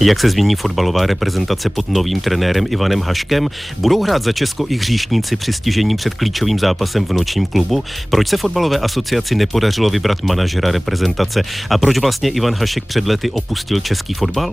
Jak se změní fotbalová reprezentace pod novým trenérem Ivanem Haškem? Budou hrát za Česko i hříšníci při stižení před klíčovým zápasem v nočním klubu? Proč se fotbalové asociaci nepodařilo vybrat manažera reprezentace? A proč vlastně Ivan Hašek před lety opustil český fotbal?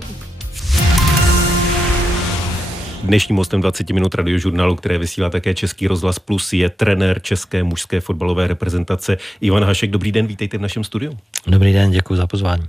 Dnešním hostem 20 minut radiožurnálu, které vysílá také Český rozhlas Plus, je trenér české mužské fotbalové reprezentace Ivan Hašek. Dobrý den, vítejte v našem studiu. Dobrý den, děkuji za pozvání.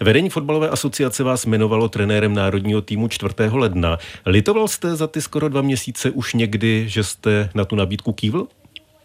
Vedení fotbalové asociace vás jmenovalo trenérem národního týmu 4. ledna. Litoval jste za ty skoro dva měsíce už někdy, že jste na tu nabídku kývl?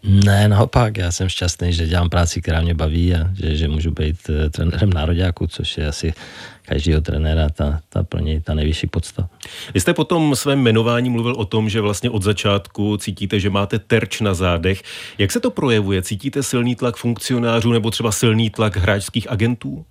Ne, naopak, já jsem šťastný, že dělám práci, která mě baví a že, že můžu být uh, trenérem nároďáku, což je asi každého trenéra ta, ta pro něj ta nejvyšší podsta. Vy jste potom svém jmenování mluvil o tom, že vlastně od začátku cítíte, že máte terč na zádech. Jak se to projevuje? Cítíte silný tlak funkcionářů nebo třeba silný tlak hráčských agentů?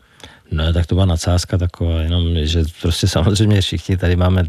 No, tak to byla nadsázka taková, jenom, že prostě samozřejmě všichni tady máme,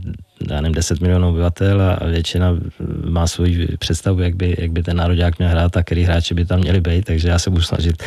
já nevím, 10 milionů obyvatel a většina má svoji představu, jak by, jak by ten národák měl hrát a který hráči by tam měli být, takže já se budu snažit,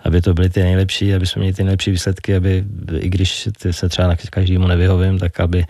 aby to byly ty nejlepší, aby jsme měli ty nejlepší výsledky, aby i když se třeba na každému nevyhovím, tak aby,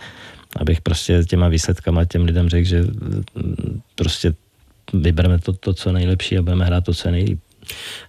abych prostě těma výsledkama těm lidem řekl, že prostě vybereme to, to, co nejlepší a budeme hrát to, co nejlíp.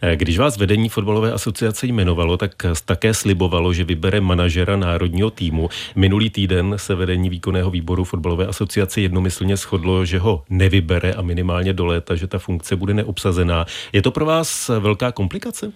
Eh, když vás vedení fotbalové asociace jmenovalo, tak také slibovalo, že vybere manažera národního týmu. Minulý týden se vedení výkonného výboru fotbalové asociace jednomyslně shodlo, že ho nevybere a minimálně do léta, že ta funkce bude neobsazená. Je to pro vás velká komplikace?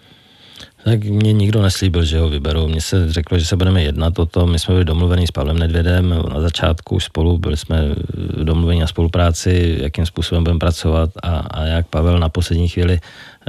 Tak mě nikdo neslíbil, že ho vyberou. Mně se řeklo, že se budeme jednat o tom. My jsme byli domluveni s Pavlem Nedvědem na začátku spolu, byli jsme domluveni na spolupráci, jakým způsobem budeme pracovat a, a jak Pavel na poslední chvíli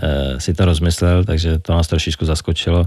e, si to rozmyslel, takže to nás trošičku zaskočilo,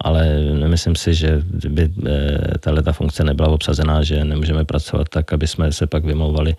ale nemyslím si, že by e, tahle funkce nebyla obsazená, že nemůžeme pracovat tak, aby jsme se pak vymlouvali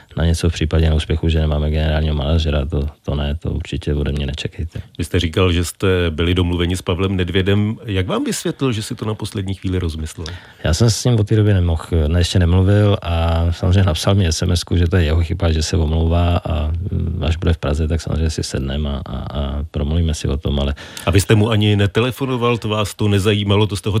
na něco v případě neúspěchu, že nemáme generálního manažera, to, to ne, to určitě ode mě nečekejte. Vy jste říkal, že jste byli domluveni s Pavlem Nedvědem. Jak vám vysvětlil, že si to na poslední chvíli rozmyslel? Já jsem s ním od té doby nemohl, ne, ještě nemluvil a samozřejmě napsal mi sms že to je jeho chyba, že se omlouvá a mm, až bude v Praze, tak samozřejmě si sedneme a, a, a promluvíme si o tom, ale... A vy jste mu ani netelefonoval, to vás to nezajímalo, to jste ho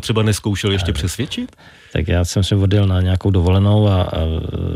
třeba neskoušel ještě přesvědčit? Tak já jsem se odjel na nějakou dovolenou a, a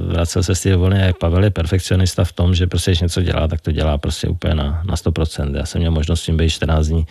vracel se z té dovolené. Pavel je perfekcionista v tom, že prostě když něco dělá, tak to dělá prostě úplně na, na 100%. Já jsem měl možnost tím být 14 dní,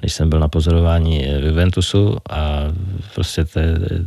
když jsem byl na pozorování v Juventusu a prostě to,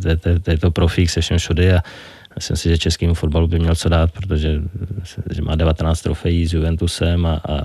to, to, to je to profík se všem všude a myslím si, že českému fotbalu by měl co dát, protože že má 19 trofejí s Juventusem a, a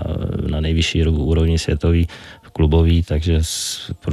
na nejvyšší úrovni světový klubový, takže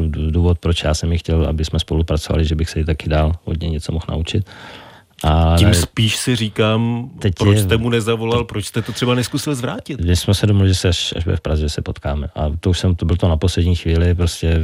důvod, proč já jsem ji chtěl, aby jsme spolupracovali, že bych se jí taky dál hodně něco mohl naučit. A Tím spíš si říkám, teď proč je, jste mu nezavolal, teď, proč jste to třeba neskusil zvrátit? My jsme se domluvili, že se až, až v Praze se potkáme. A to už jsem, to bylo to na poslední chvíli, prostě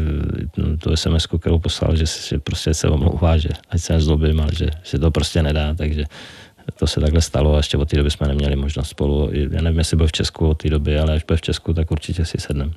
tu sms kterou poslal, že, že prostě se omlouvá, že ať se nezlobím, ale že se to prostě nedá, takže to se takhle stalo a ještě od té doby jsme neměli možnost spolu. Já nevím, jestli byl v Česku od té doby, ale až byl v Česku, tak určitě si sedneme.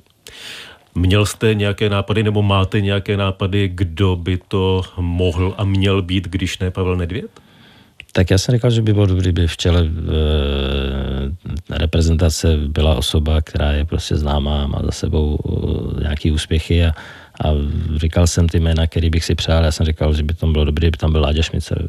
Měl jste nějaké nápady nebo máte nějaké nápady, kdo by to mohl a měl být, když ne Pavel Nedvěd? Tak já jsem říkal, že by bylo dobré, by v čele e, reprezentace byla osoba, která je prostě známá, má za sebou e, nějaké úspěchy a, a říkal jsem ty jména, který bych si přál. Já jsem říkal, že by tam bylo dobré, by tam byl Láďa Šmice, e,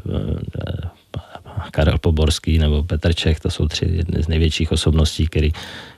Karel Poborský nebo Petr Čech, to jsou tři jedny z největších osobností, který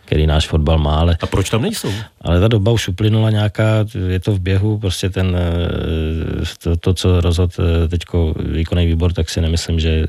který náš fotbal má. Ale, a proč tam nejsou? Ale ta doba už uplynula nějaká, je to v běhu, prostě ten, eh, to, to co rozhodl eh, teď výkonný výbor, tak si nemyslím, že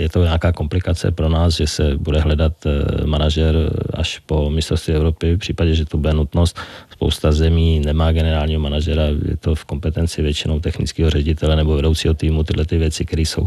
je to nějaká komplikace pro nás, že se bude hledat eh, manažer až po mistrovství Evropy, v případě, že to bude nutnost. Spousta zemí nemá generálního manažera, je to v kompetenci většinou technického ředitele nebo vedoucího týmu, tyhle ty věci, které jsou.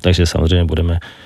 Takže samozřejmě budeme Eh,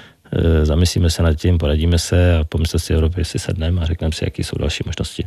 zamyslíme se nad tím, poradíme se a po mistrovství Evropy si sedneme a řekneme si, jaké jsou další možnosti.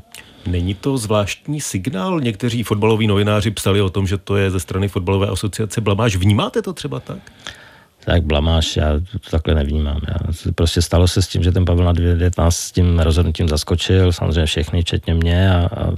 Není to zvláštní signál? Někteří fotbaloví novináři psali o tom, že to je ze strany fotbalové asociace blamáž. Vnímáte to třeba tak? Tak blamáš, já to takhle nevnímám. Já, prostě stalo se s tím, že ten Pavel Nadvědět nás s tím rozhodnutím zaskočil, samozřejmě všechny, včetně mě a, a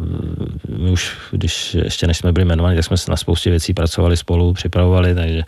my už, když ještě než jsme byli jmenovaní, tak jsme se na spoustě věcí pracovali spolu, připravovali, takže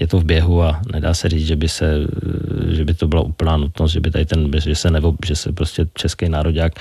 je to v běhu a nedá se říct, že by, se, že by to byla úplná nutnost, že by tady ten, že se, nebo, že se prostě český národák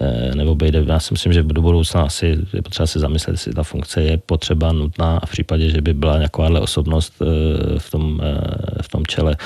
Eh, nebo bejde, já si myslím, že do budoucna asi je potřeba se zamyslet, jestli ta funkce je potřeba, nutná a v případě, že by byla nějakáhle osobnost eh, v tom, eh, v tom čele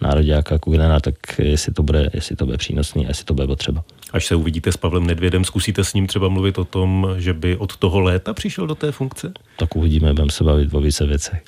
nároďáka Kugnena, tak jestli to, bude, jestli to bude přínosný a jestli to bude potřeba. Až se uvidíte s Pavlem Nedvědem, zkusíte s ním třeba mluvit o tom, že by od toho léta přišel do té funkce? Tak uvidíme, budeme se bavit o více věcech.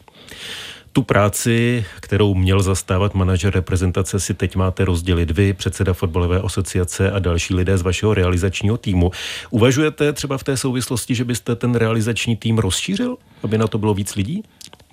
Tu práci, kterou měl zastávat manažer reprezentace, si teď máte rozdělit vy, předseda fotbalové asociace a další lidé z vašeho realizačního týmu. Uvažujete třeba v té souvislosti, že byste ten realizační tým rozšířil, aby na to bylo víc lidí?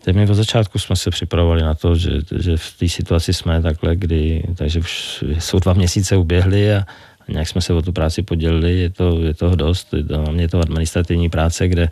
Tak my od začátku jsme se připravovali na to, že, že v té situaci jsme takhle, kdy, takže už jsou dva měsíce uběhly a nějak jsme se o tu práci podělili, je to, je toho dost, hlavně je to administrativní práce, kde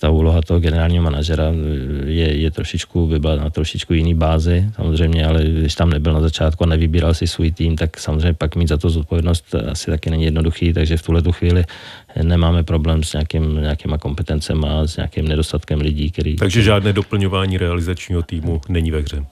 ta úloha toho generálního manažera je, je trošičku, by byla na trošičku jiný bázi, samozřejmě, ale když tam nebyl na začátku a nevybíral si svůj tým, tak samozřejmě pak mít za to zodpovědnost asi taky není jednoduchý, takže v tuhle tu chvíli nemáme problém s nějakým, nějakýma kompetencemi a s nějakým nedostatkem lidí, který... Takže žádné doplňování realizačního týmu není ve hře?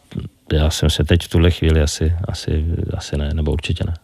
Já jsem se teď v tuhle chvíli asi, asi, asi ne, nebo určitě ne.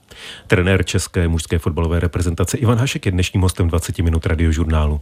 Trenér české mužské fotbalové reprezentace Ivan Hašek je dnešním hostem 20 minut radiožurnálu.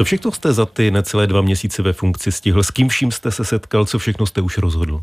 Co všechno jste za ty necelé dva měsíce ve funkci stihl? S kým vším jste se setkal? Co všechno jste už rozhodl?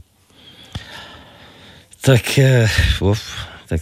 Tak, eh, uf, tak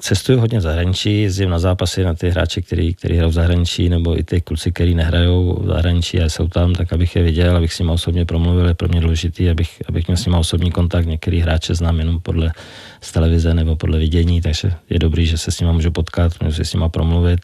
cestuju hodně v zahraničí, jezdím na zápasy na ty hráče, který, který hrajou v zahraničí, nebo i ty kluci, který nehrajou v zahraničí a jsou tam, tak abych je viděl, abych s nimi osobně promluvil, je pro mě důležitý, abych, abych měl s nimi osobní kontakt. Některý hráče znám jenom podle z televize nebo podle vidění, takže je dobrý, že se s nimi můžu potkat, můžu se s nimi promluvit.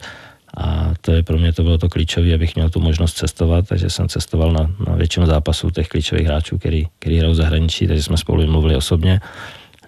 A to je pro mě to bylo to klíčové, abych měl tu možnost cestovat, takže jsem cestoval na, na většinu zápasů těch klíčových hráčů, který, který hrajou zahraničí, takže jsme spolu mluvili osobně.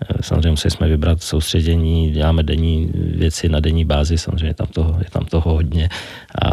Eh, samozřejmě museli jsme vybrat soustředění, děláme denní věci na denní bázi, samozřejmě tam toho, je tam toho hodně a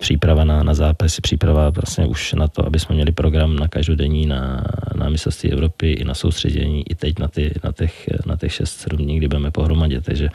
příprava na, na zápasy, příprava vlastně už na to, aby jsme měli program na každodenní, na, na mistrovství Evropy i na soustředění, i teď na, ty, na těch, na těch 6-7 dní, kdy budeme pohromadě, takže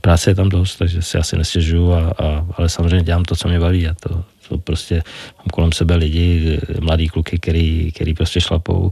práce je tam dost, takže si asi nestěžuju, a, a, ale samozřejmě dělám to, co mě baví a to, to prostě mám kolem sebe lidi, mladí kluky, který, který prostě šlapou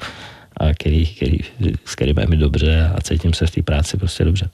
a který, který, s kterým je mi dobře a cítím se v té práci prostě dobře.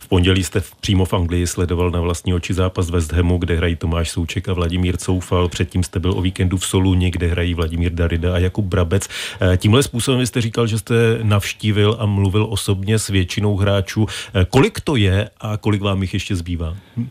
V pondělí jste přímo v Anglii sledoval na vlastní oči zápas West Hamu, kde hrají Tomáš Souček a Vladimír Coufal. Předtím jste byl o víkendu v Soluni, kde hrají Vladimír Darida a Jakub Brabec. Eh, tímhle způsobem jste říkal, že jste navštívil a mluvil osobně s většinou hráčů. Eh, kolik to je a kolik vám jich ještě zbývá? Hm?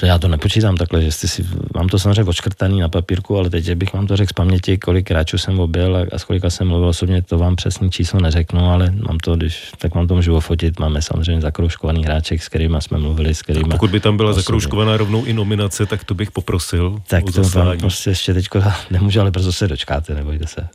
Že já to nepočítám takhle, že si, mám to samozřejmě odškrtaný na papírku, ale teď bych vám to řekl z paměti, kolik hráčů jsem objel a, a s kolika jsem mluvil osobně, to vám přesný číslo neřeknu, ale mám to, když, tak vám to můžu fotit, máme samozřejmě zakroužkovaný hráček, s kterými jsme mluvili, s kterými. Pokud by tam byla osobně. zakroužkovaná rovnou i nominace, tak to bych poprosil. Tak to vám prostě ještě teď nemůžu, ale brzo se dočkáte, nebojte se.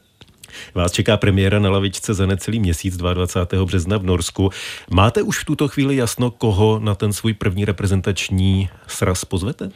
Vás čeká premiéra na lavičce za necelý měsíc 22. března v Norsku. Máte už v tuto chvíli jasno, koho na ten svůj první reprezentační sraz pozvete?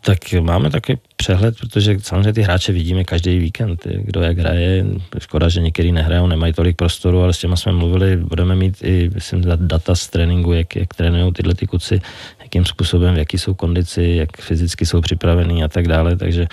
Tak máme taky přehled, protože samozřejmě ty hráče vidíme každý víkend, kdo jak hraje. Škoda, že některý nehrajou, nemají tolik prostoru, ale s těma jsme mluvili, budeme mít i myslím, data z tréninku, jak, jak trénují tyhle ty kuci, jakým způsobem, v jaký jsou kondici, jak fyzicky jsou připravení a tak dále, takže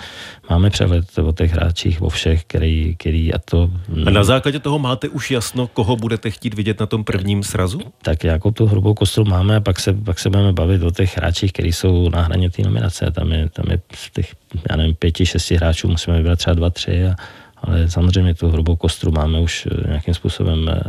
máme přehled o těch hráčích, o všech, který, který a to... A na základě toho máte už jasno, koho budete chtít vidět na tom prvním srazu? Tak jako tu hrubou kostru máme a pak se, pak se budeme bavit o těch hráčích, kteří jsou na hraně té nominace. Tam je, tam je z těch, já nevím, pěti, šesti hráčů musíme vybrat třeba dva, tři a, ale samozřejmě tu hrubou kostru máme už eh, nějakým způsobem eh,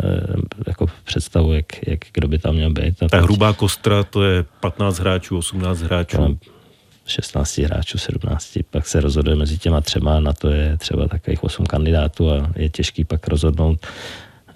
jako představu, jak, jak kdo by tam měl být. A Ta hrubá kostra to je 15 hráčů, 18 hráčů. 16 hráčů, 17, pak se rozhoduje mezi těma třema, na to je třeba takových 8 kandidátů a je těžký pak rozhodnout,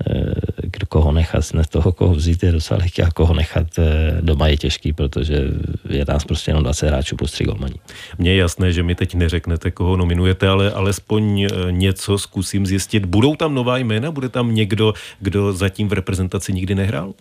Eh, kdo koho nechat, ne toho, koho vzít je docela lehký a koho nechat eh, doma je těžký, protože je nás prostě jenom 20 hráčů plus 3 golmaní. Mně je jasné, že mi teď neřeknete, koho nominujete, ale alespoň eh, něco zkusím zjistit. Budou tam nová jména? Bude tam někdo, kdo zatím v reprezentaci nikdy nehrál?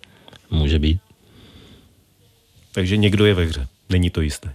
Může být. Takže někdo je ve hře. Není to jisté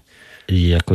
jako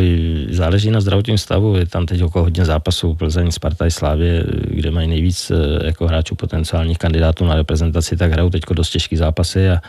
záleží na zdravotním stavu, je tam teď jako hodně zápasů Plzeň, Sparta i Slávě, kde mají nejvíc eh, jako hráčů potenciálních kandidátů na reprezentaci, tak hrajou teď dost těžký zápasy a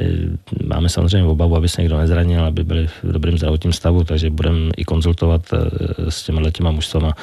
eh, máme samozřejmě obavu, aby se někdo nezranil, aby byli v dobrém zdravotním stavu, takže budeme i konzultovat eh, s těma těma mužstvama,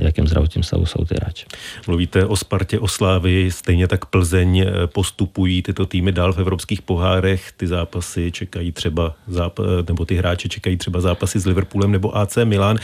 jakým zdravotním stavu jsou ty hráči. Mluvíte o Spartě, o Slávii, stejně tak Plzeň eh, postupují tyto týmy dál v evropských pohárech. Ty zápasy čekají třeba, záp- nebo ty hráči čekají třeba zápasy s Liverpoolem nebo AC Milan.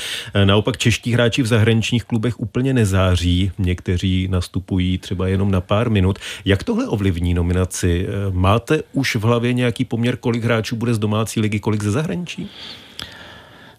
Naopak čeští hráči v zahraničních klubech úplně nezáří. Někteří nastupují třeba jenom na pár minut. Jak tohle ovlivní nominaci? Máte už v hlavě nějaký poměr, kolik hráčů bude z domácí ligy, kolik ze zahraničí?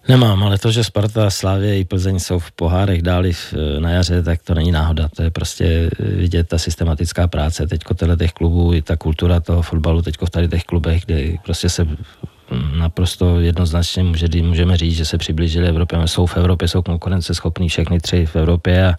Nemám, ale to, že Sparta, Slávě i Plzeň jsou v pohárech dáli na jaře, tak to není náhoda. To je prostě vidět ta systematická práce. Teďko těch klubů, i ta kultura toho fotbalu, teďko v tady těch klubech, kde prostě se naprosto jednoznačně může, můžeme říct, že se přiblížili Evropě. Jsou v Evropě, jsou konkurenceschopní všechny tři v Evropě a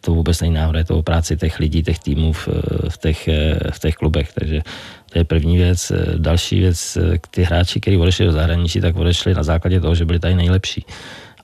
to vůbec není náhoda, je to o práci těch lidí, těch týmů v, v, těch, v těch klubech. Takže to je první věc. Další věc, ty hráči, kteří odešli do zahraničí, tak odešli na základě toho, že byli tady nejlepší.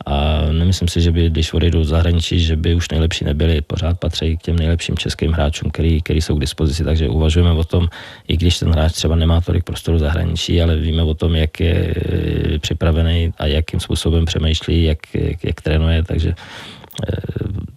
A nemyslím si, že by, když odejdou do zahraničí, že by už nejlepší nebyli. Pořád patří k těm nejlepším českým hráčům, který, který jsou k dispozici. Takže uvažujeme o tom, i když ten hráč třeba nemá tolik prostoru zahraničí, ale víme o tom, jak je připravený a jakým způsobem přemýšlí, jak, jak, jak trénuje. Takže eh,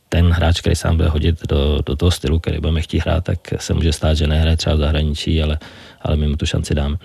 ten hráč, který sám bude hodit do, do toho stylu, který budeme chtít hrát, tak se může stát, že nehraje třeba v zahraničí, ale, ale my mu tu šanci dáme.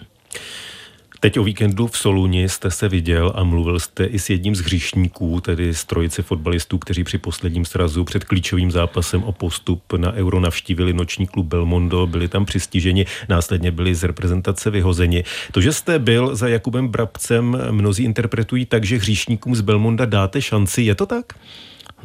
Teď o víkendu v Soluni jste se viděl a mluvil jste i s jedním z hříšníků, tedy z trojice fotbalistů, kteří při posledním srazu před klíčovým zápasem o postup na Euro navštívili noční klub Belmondo, byli tam přistiženi, následně byli z reprezentace vyhozeni. To, že jste byl za Jakubem Brabcem, mnozí interpretují tak, že hříšníkům z Belmonda dáte šanci, je to tak?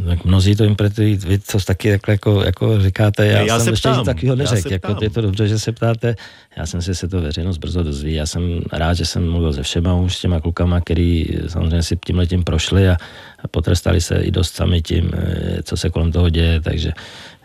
Tak mnozí to interpretují, vy to taky takhle jako, jako říkáte, já, já jsem ještě nic takového neřekl, jako je to dobře, že se ptáte, já jsem si se to veřejnost brzo dozví, já jsem rád, že jsem mluvil se všema už s těma klukama, který samozřejmě si tím letím prošli a, a potrestali se i dost sami tím, eh, co se kolem toho děje, takže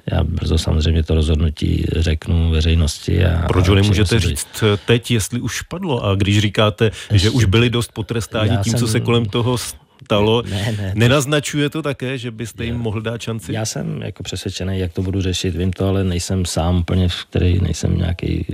já brzo samozřejmě to rozhodnutí řeknu veřejnosti. A, Proč ho nemůžete říct teď, jestli už padlo? A když říkáte, že už byli dost potrestáni tím, jsem, co se kolem toho stalo. Ne, ne, Nenaznačuje to také, že byste jim mohl dát šanci? Já jsem jako přesvědčený, jak to budu řešit, vím to, ale nejsem sám úplně, který nejsem nějaký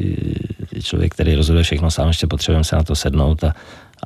eh, člověk, který rozhoduje všechno sám, ještě potřebujeme se na to sednout a,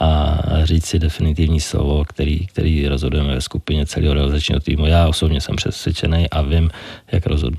a říct si definitivní slovo, který, který rozhodujeme ve skupině celého realizačního týmu. Já osobně jsem přesvědčený a vím, jak rozhodu.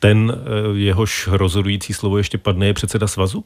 Ten eh, jehož rozhodující slovo ještě padne je předseda svazu?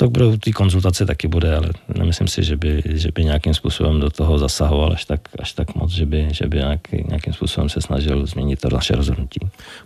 To budou ty konzultace taky bude, ale nemyslím si, že by, že by nějakým způsobem do toho zasahoval až tak, až tak moc, že by, že by nějaký, nějakým způsobem se snažil změnit to naše rozhodnutí.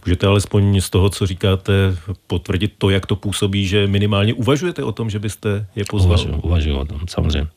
Můžete alespoň z toho, co říkáte, potvrdit to, jak to působí, že minimálně uvažujete o tom, že byste je pozval? Uvažuji, uvažuji o tom, samozřejmě.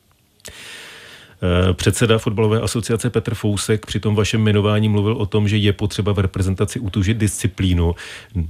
Eh, předseda fotbalové asociace Petr Fousek při tom vašem jmenování mluvil o tom, že je potřeba v reprezentaci utužit disciplínu.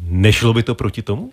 Nešlo by to proti tomu?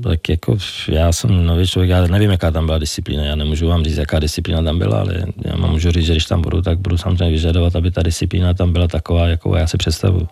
Tak jako já jsem nový člověk, já nevím, jaká tam byla disciplína, já nemůžu vám říct, jaká disciplína tam byla, ale já vám můžu říct, že když tam budu, tak budu samozřejmě vyžadovat, aby ta disciplína tam byla taková, jakou já si představuju.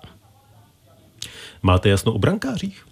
Máte jasno o brankářích?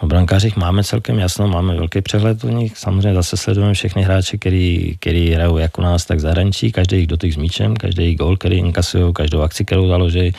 O brankářích máme celkem jasno, máme velký přehled o nich. Samozřejmě zase sledujeme všechny hráče, který, který hrajou jak u nás, tak zahraničí. Každý jich dotyk s míčem, každý gol, který inkasují, každou akci, kterou založí.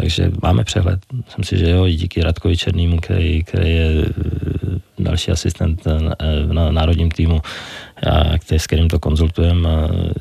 Takže máme přehled. Myslím si, že jo, i díky Radkovi Černýmu, který, který je eh, další asistent na, eh, na národním týmu, a který, s kterým to konzultujeme.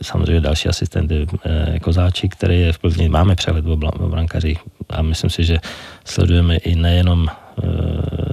Samozřejmě další asistent je eh, Kozáčik, který je v Plzni. Máme přehled o, brankařích a myslím si, že sledujeme i nejenom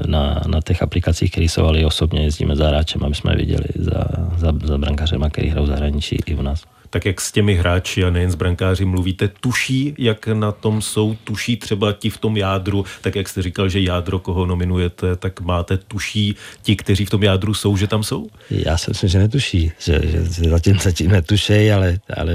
na, na těch aplikacích, které jsou, ale i osobně jezdíme za hráčem, aby jsme viděli za, za, za brankařema, který hrajou zahraničí i u nás tak jak s těmi hráči a nejen s brankáři mluvíte, tuší, jak na tom jsou, tuší třeba ti v tom jádru, tak jak jste říkal, že jádro, koho nominujete, tak máte tuší ti, kteří v tom jádru jsou, že tam jsou? Já si myslím, že netuší, že, že zatím, zatím netušejí, ale, ale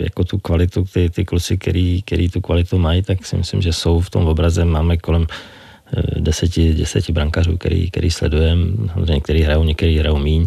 jako tu kvalitu, ty, ty kluci, který, který tu kvalitu mají, tak si myslím, že jsou v tom obraze, máme kolem eh, deseti, deseti brankařů, který, který sledujeme, některý hrajou, některý hrajou míň,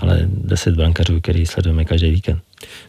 ale deset brankařů, který sledujeme každý víkend.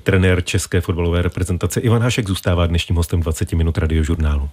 Trenér České fotbalové reprezentace Ivan Hašek zůstává dnešním hostem 20 minut radiožurnálu.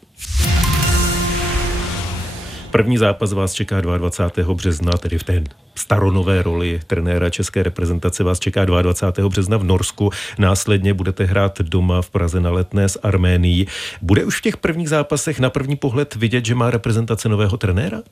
První zápas vás čeká 22. března, tedy v té staronové roli trenéra české reprezentace vás čeká 22. března v Norsku. Následně budete hrát doma v Praze na letné s Arménií. Bude už v těch prvních zápasech na první pohled vidět, že má reprezentace nového trenéra?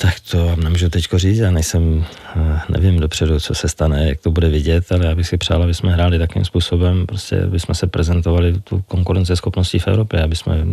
Tak to vám nemůžu teď říct, já nejsem, eh, nevím dopředu, co se stane, jak to bude vidět, ale já bych si přál, aby jsme hráli takým způsobem, prostě aby jsme se prezentovali tu konkurenceschopností v Evropě, aby jsme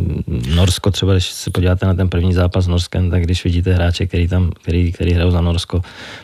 Norsko třeba, když se podíváte na ten první zápas s Norskem, tak když vidíte hráče, který tam, který, který hrajou za Norsko,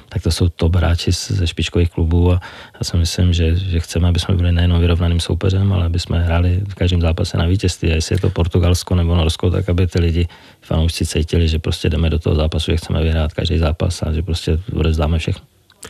tak to jsou top hráči ze špičkových klubů a já si myslím, že, že chceme, aby jsme byli nejenom vyrovnaným soupeřem, ale aby jsme hráli v každém zápase na vítězství. A jestli je to Portugalsko nebo Norsko, tak aby ty lidi, fanoušci cítili, že prostě jdeme do toho zápasu, že chceme vyhrát každý zápas a že prostě odezdáme všechno.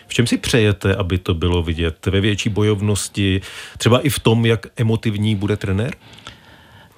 V čem si přejete, aby to bylo vidět? Ve větší bojovnosti, třeba i v tom, jak emotivní bude trenér?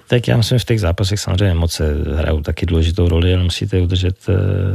Tak já myslím, že v těch zápasech samozřejmě emoce hrajou taky důležitou roli, ale musíte udržet eh,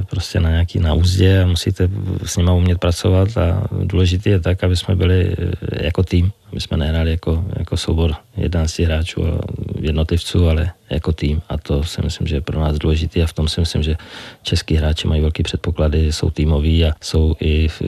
prostě na nějaký na úzdě a musíte s nimi umět pracovat a důležité je tak, aby jsme byli eh, jako tým, aby jsme nehráli jako, jako soubor 11 hráčů a jednotlivců, ale jako tým a to si myslím, že je pro nás důležité a v tom si myslím, že český hráči mají velké předpoklady, jsou týmoví a jsou i v, e,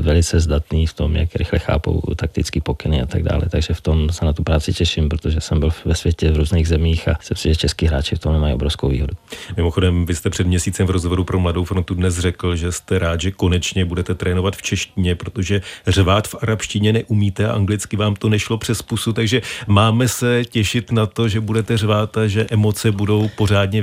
velice zdatní v tom, jak rychle chápou taktické pokyny a tak dále. Takže v tom se na tu práci těším, protože jsem byl ve světě v různých zemích a jsem si, že český hráči v tom mají obrovskou výhodu. Mimochodem, vy jste před měsícem v rozhovoru pro Mladou frontu dnes řekl, že jste rád, že konečně budete trénovat v češtině, protože řvát v arabštině neumíte a anglicky vám to nešlo přes pusu, takže máme se těšit na to, že budete řvát a že emoce budou pořádně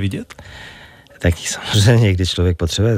vidět? Tak samozřejmě, když člověk potřebuje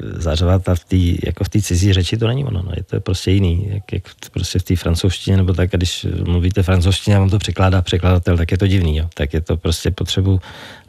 zařvat a v tý, jako v té cizí řeči to není ono, no, je to prostě jiný, jak, jak prostě v té francouzštině, nebo tak, a když mluvíte francouzštině a vám to překládá překladatel, tak je to divný, jo. tak je to prostě potřebu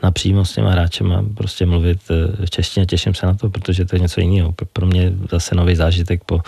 napřímo s těma hráčema prostě mluvit v češtině, těším se na to, protože to je něco jiného, pro mě zase nový zážitek po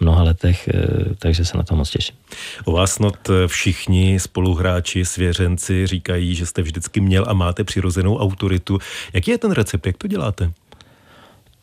mnoha letech, eh, takže se na to moc těším. O vás snad eh, všichni spoluhráči, svěřenci říkají, že jste vždycky měl a máte přirozenou autoritu. Jaký je ten recept, jak to děláte?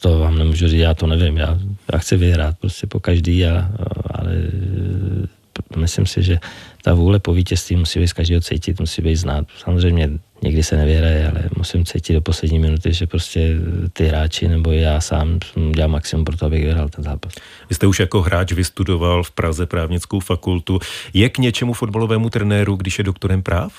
To vám nemůžu říct, já to nevím. Já, já chci vyhrát prostě po každý, a, ale eh, myslím si, že ta vůle po vítězství musí být z každého cítit, musí být znát. Samozřejmě někdy se nevyhraje, ale musím cítit do poslední minuty, že prostě ty hráči nebo já sám dělám maximum pro to, abych vyhrál ten zápas. Vy jste už jako hráč vystudoval v Praze právnickou fakultu. Je k něčemu fotbalovému trenéru, když je doktorem práv?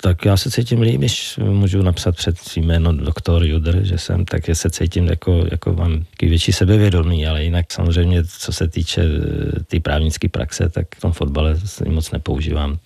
Tak já se cítím líp, když můžu napsat před jméno doktor Juder, že jsem, tak se cítím jako, jako mám větší sebevědomí, ale jinak samozřejmě, co se týče té tý právnické praxe, tak v tom fotbale moc nepoužívám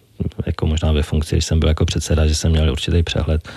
jako možná ve funkci, když jsem byl jako předseda, že jsem měl určitý přehled,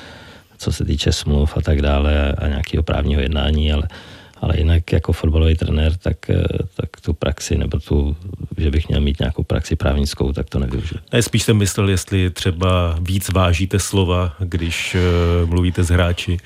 co se týče smluv a tak dále a nějakého právního jednání, ale, ale jinak jako fotbalový trenér, tak, eh, tak tu praxi nebo tu, že bych měl mít nějakou praxi právnickou, tak to nevyužiju. Ne, spíš jsem myslel, jestli třeba víc vážíte slova, když uh, mluvíte s hráči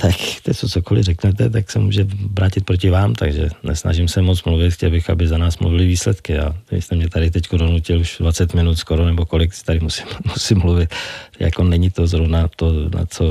tak to, co cokoliv řeknete, tak se může vrátit proti vám, takže nesnažím se moc mluvit, chtěl bych, aby za nás mluvili výsledky a vy jste mě tady teď donutil už 20 minut skoro, nebo kolik tady musím, musím mluvit, jako není to zrovna to, na co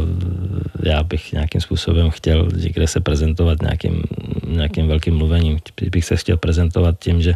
já bych nějakým způsobem chtěl, kde se prezentovat nějakým, nějakým velkým mluvením. Bych se chtěl prezentovat tím, že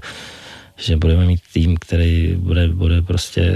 že budeme mít tým, který bude, bude prostě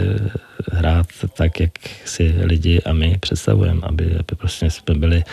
hrát tak, jak si lidi a my představujeme, aby, aby prostě jsme byli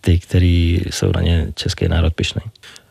ty, kteří jsou na ně český národ pišný.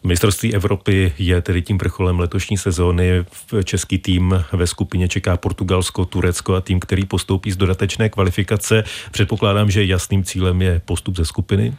Mistrovství Evropy je tedy tím vrcholem letošní sezóny. Český tým ve skupině čeká Portugalsko, Turecko a tým, který postoupí z dodatečné kvalifikace. Předpokládám, že jasným cílem je postup ze skupiny.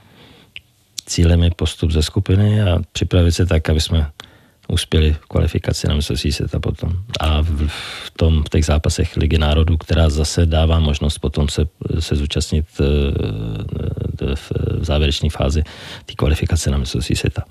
Cílem je postup ze skupiny a připravit se tak, aby jsme uspěli v kvalifikaci na mistrovství světa potom. A v, v, tom, v těch zápasech Ligy národů, která zase dává možnost potom se, se zúčastnit eh, v, v závěrečné fázi té kvalifikace na mistrovství světa.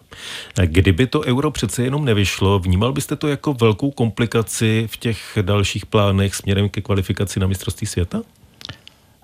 Kdyby to euro přece jenom nevyšlo, vnímal byste to jako velkou komplikaci v těch dalších plánech směrem ke kvalifikaci na mistrovství světa?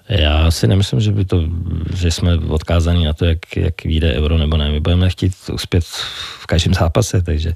Já si nemyslím, že by to, že jsme odkázaní na to, jak, jak vyjde euro nebo ne. My budeme chtít uspět v každém zápase, takže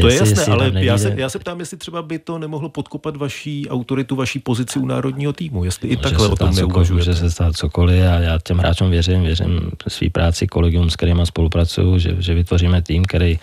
to je jasné, ale já se, já se ptám, jestli třeba by to nemohlo podkopat vaší autoritu, vaší pozici u národního týmu, jestli může i takhle o tom neuvažujete. Může se stát cokoliv a já těm hráčům věřím, věřím svý práci, kolegům, s kterými spolupracuju, že, že vytvoříme tým, který,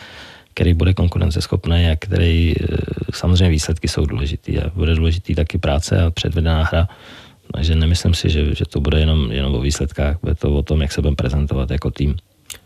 který bude konkurenceschopný a který, eh, samozřejmě výsledky jsou důležitý a bude důležitý taky práce a předvedená hra takže nemyslím si, že, že to bude jenom, jenom o výsledkách, bude to o tom, jak se budeme prezentovat jako tým.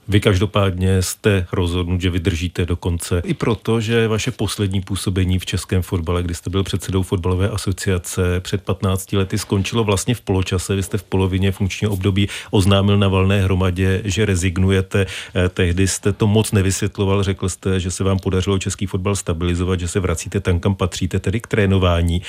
Vy každopádně jste rozhodnut, že vydržíte do konce. I proto, že vaše poslední působení v českém fotbale, kdy jste byl předsedou fotbalové asociace před 15 lety, skončilo vlastně v poločase. Vy jste v polovině funkčního období oznámil na valné hromadě, že rezignujete. Eh, tehdy jste to moc nevysvětloval, řekl jste, že se vám podařilo český fotbal stabilizovat, že se vracíte tam, kam patříte, tedy k trénování.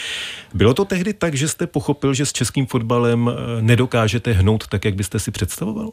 Bylo to tehdy tak, že jste pochopil, že s českým fotbalem eh, nedokážete hnout tak, jak byste si představoval?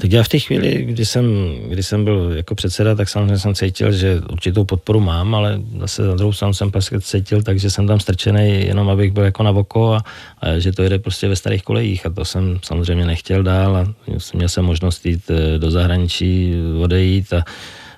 Tak já v té chvíli, kdy jsem, kdy jsem byl jako předseda, tak samozřejmě jsem cítil, že určitou podporu mám, ale zase na druhou stranu jsem prostě cítil, takže jsem tam strčený jenom, abych byl jako na voko a, a, že to jde prostě ve starých kolejích a to jsem samozřejmě nechtěl dál a měl jsem možnost jít eh, do zahraničí, odejít a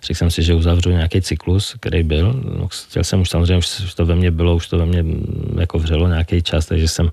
řekl jsem si, že uzavřu nějaký cyklus, který byl. No, chtěl jsem už samozřejmě, už to ve mně bylo, už to ve mně mm, jako vřelo nějaký čas, takže jsem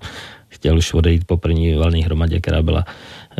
chtěl už odejít po první valné hromadě, která byla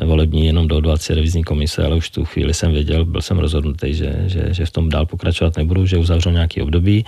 volební jenom do 20 revizní komise, ale už tu chvíli jsem věděl, byl jsem rozhodnutý, že, že, že v tom dál pokračovat nebudu, že uzavřu nějaký období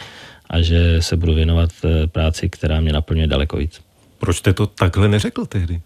a že se budu věnovat eh, práci, která mě naplňuje daleko víc. Proč jste to takhle neřekl tehdy?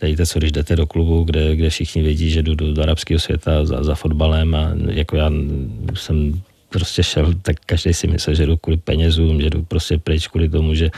Dejte co, když jdete do klubu, kde, kde všichni vědí, že jdu do, do arabského světa za, za fotbalem a jako já jsem prostě šel, tak každý si myslel, že jdu kvůli penězům, že jdu prostě pryč kvůli tomu, že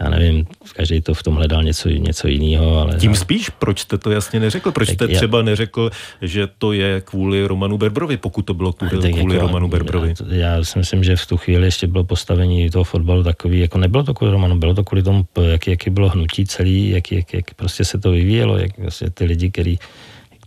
já nevím, každý to v tom hledal něco, něco jiného. Ale Tím spíš, proč jste to jasně neřekl? Proč jste já, třeba neřekl, že to je kvůli Romanu Berbrovi, pokud to bylo kvůli, kvůli jako, Romanu Berbrovi? Já, já si myslím, že v tu chvíli ještě bylo postavení toho fotbalu takový, jako nebylo to kvůli Romanu, bylo to kvůli tomu, jaký, jaký bylo hnutí celý, jak, jak, jak prostě se to vyvíjelo, jak vlastně ty lidi, který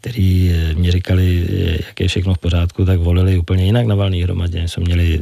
který mě říkali, jak je všechno v pořádku, tak volili úplně jinak na valný hromadě. Jsme měli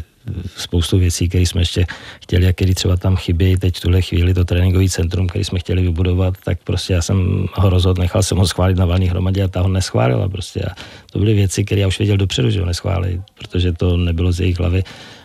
spoustu věcí, které jsme ještě chtěli a které třeba tam chybí. Teď v tuhle chvíli to tréninkové centrum, který jsme chtěli vybudovat, tak prostě já jsem ho rozhodl, nechal jsem ho schválit na valný hromadě a ta ho neschválila. Prostě. A to byly věci, které já už věděl dopředu, že ho neschválí, protože to nebylo z jejich hlavy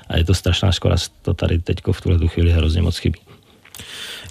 a je to strašná škoda, to tady teď v tuhle chvíli hrozně moc chybí.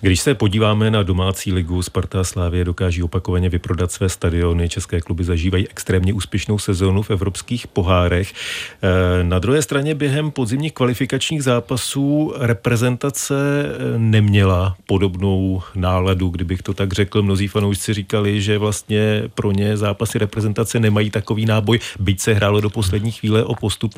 Když se podíváme na domácí ligu, Sparta a Slávě dokáží opakovaně vyprodat své stadiony. České kluby zažívají extrémně úspěšnou sezónu v evropských pohárech. Eh, na druhé straně během podzimních kvalifikačních zápasů reprezentace eh, neměla podobnou náladu, kdybych to tak řekl. Mnozí fanoušci říkali, že vlastně pro ně zápasy reprezentace nemají takový náboj, byť se hrálo do poslední chvíle o postup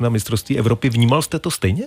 na mistrovství Evropy. Vnímal jste to stejně?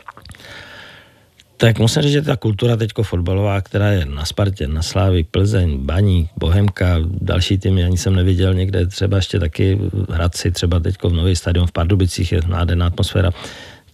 Tak musím říct, že ta kultura teďko fotbalová, která je na Spartě, na Slávy, Plzeň, Baník, Bohemka, další týmy, ani jsem neviděl někde, třeba ještě taky Hradci, třeba teďko v nový stadion v Pardubicích je nádherná atmosféra.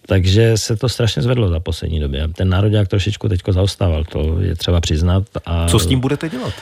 Takže se to strašně zvedlo za poslední době. Ten národák trošičku teďko zaostával, to je třeba přiznat. A... Co s tím budete dělat?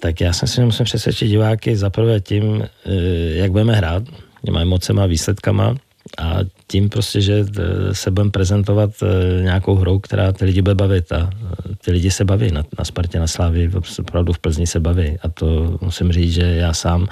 Tak já jsem si musím přesvědčit diváky zaprvé tím, eh, jak budeme hrát, těma emocema, výsledkama, a tím prostě, že eh, se budeme prezentovat eh, nějakou hrou, která ty lidi bude bavit a eh, ty lidi se baví. Na, na Spartě, na Slávě, opravdu v Plzni se baví. A to musím říct, že já sám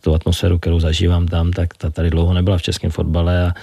tu atmosféru, kterou zažívám tam, tak ta tady dlouho nebyla v českém fotbale a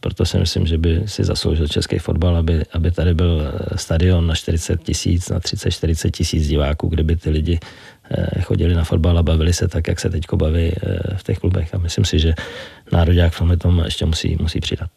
proto si myslím, že by si zasloužil český fotbal, aby, aby tady byl stadion na 40 tisíc, na 30-40 tisíc diváků, kde by ty lidi chodili na fotbal a bavili se tak, jak se teď baví v těch klubech. A myslím si, že národák v tomhle tom ještě musí, musí přidat.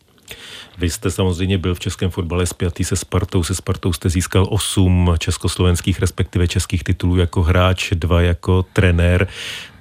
Vy jste samozřejmě byl v českém fotbale spjatý se Spartou. Se Spartou jste získal osm československých, respektive českých titulů jako hráč, dva jako trenér.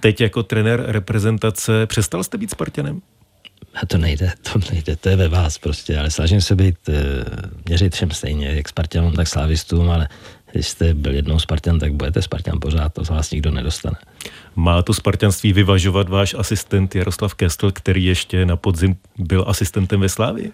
Teď jako trenér reprezentace přestal jste být Spartanem? A to nejde, to nejde, to je ve vás prostě, ale snažím se být, eh, měřit všem stejně, jak Spartanům, tak Slávistům, ale když jste byl jednou Spartan, tak budete Spartan pořád, to z vás nikdo nedostane. Má to spartanství vyvažovat váš asistent Jaroslav Kestl, který ještě na podzim byl asistentem ve Slávii?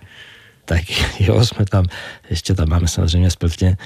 Tak jo, jsme tam, ještě tam máme samozřejmě z e,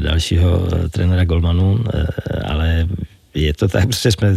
dalšího e, trenéra Golmanu, e, ale je to tak, prostě jsme,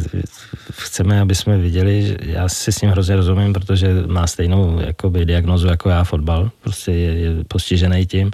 chceme, aby jsme viděli, že já si s ním hrozně rozumím, protože má stejnou jakoby, diagnozu jako já, fotbal, prostě je, je postižený tím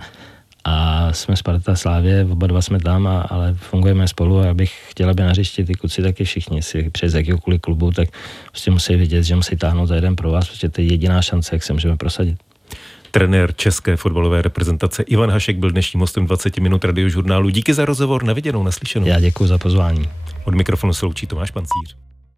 a jsme Sparta Slávě, oba dva jsme tam, a, ale fungujeme spolu a abych chtěla, aby na hřišti ty kluci taky všichni si přes jakýkoliv klubu, tak prostě musí vidět, že musí táhnout za jeden pro vás, protože to je jediná šance, jak se můžeme prosadit. Trenér české fotbalové reprezentace Ivan Hašek byl dnešním hostem 20 minut radiožurnálu. Díky za rozhovor, na viděnou, naslyšenou. Já děkuji za pozvání. Od mikrofonu se loučí Tomáš Pancíř.